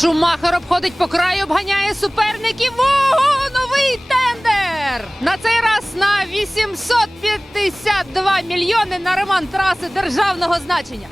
Шумахер обходить по краю, обганяє суперників. Ого, новий тендер! На цей раз на 852 мільйони на ремонт траси державного значення.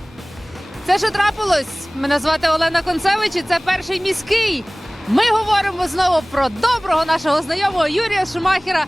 Це що трапилось? Мене звати Олена Концевич, і це перший міський. Ми говоримо знову про доброго нашого знайомого Юрія Шумахера,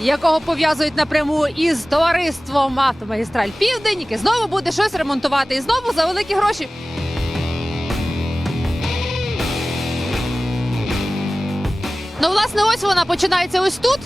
якого пов'язують напряму із товариством Автомагістраль Південь, яке знову буде щось ремонтувати і знову за великі гроші. Ну, власне, ось вона починається ось тут.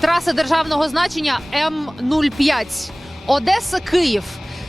Траса державного значення М05. Одеса Київ.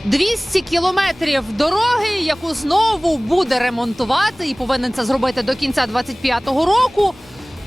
200 кілометрів дороги, яку знову буде ремонтувати і повинен це зробити до кінця 25-го року.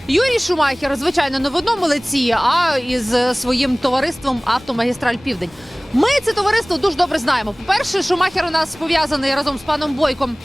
Юрій Шумахер, звичайно, не в одному лиці, а із своїм товариством Автомагістраль Південь. Ми це товариство дуже добре знаємо. По-перше, Шумахер у нас пов'язаний разом з паном Бойком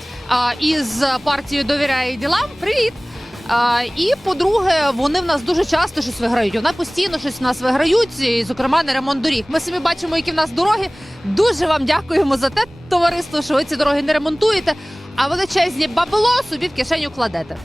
із партією Довіряє ділам. Привіт! А, і по-друге, вони в нас дуже часто щось виграють. Вони постійно щось в нас виграють, і, зокрема, на ремонт доріг. Ми самі бачимо, які в нас дороги. Дуже вам дякуємо за те, товариство, що ви ці дороги не ремонтуєте, а величезні бабло собі в кишеню кладете.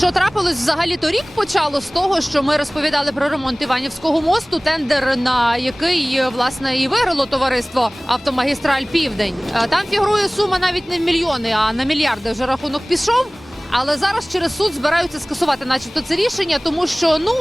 Що трапилось взагалі торік почало з того, що ми розповідали про ремонт Іванівського мосту, тендер на який е, власне і виграло товариство Автомагістраль Південь. Е, Там фігурує сума навіть не в мільйони, а на мільярди вже рахунок пішов. Але зараз через суд збираються скасувати, начебто, це рішення, тому що ну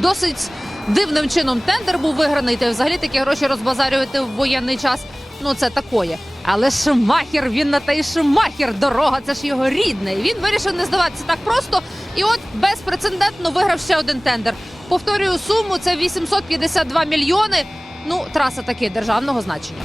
досить дивним чином тендер був виграний. Та взагалі такі гроші розбазарювати в воєнний час. Ну це такое. Але Шумахер, він на той Шумахер, дорога, це ж його рідне. Він вирішив не здаватися так просто. І от безпрецедентно виграв ще один тендер. Повторюю суму, це 852 мільйони. Ну, траса таки державного значення.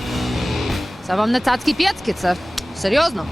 Це вам не цацькі пєцькі, це серйозно.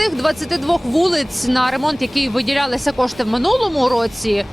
Тих 22 вулиць на ремонт, який виділялися кошти в минулому році е,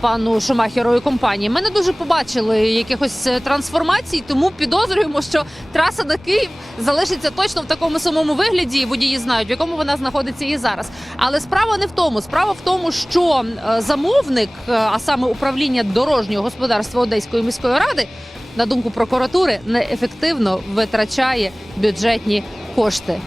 пану Шумахеру і компанії, ми не дуже побачили якихось е, трансформацій, тому підозрюємо, що траса на Київ залишиться точно в такому самому вигляді. і Водії знають, в якому вона знаходиться і зараз. Але справа не в тому. Справа в тому, що е, замовник, а саме управління дорожнього господарства Одеської міської ради, на думку прокуратури, неефективно витрачає бюджетні кошти.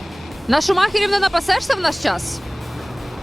На Шумахерів не напасешся в наш час.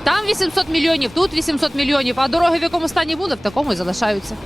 Там 800 мільйонів, тут 800 мільйонів, а дороги в якому стані були, в такому і залишаються.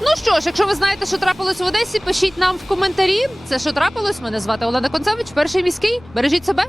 Ну що ж, якщо ви знаєте, що трапилось в Одесі, пишіть нам в коментарі. Це що трапилось. Мене звати Олена Концевич, перший міський. Бережіть себе.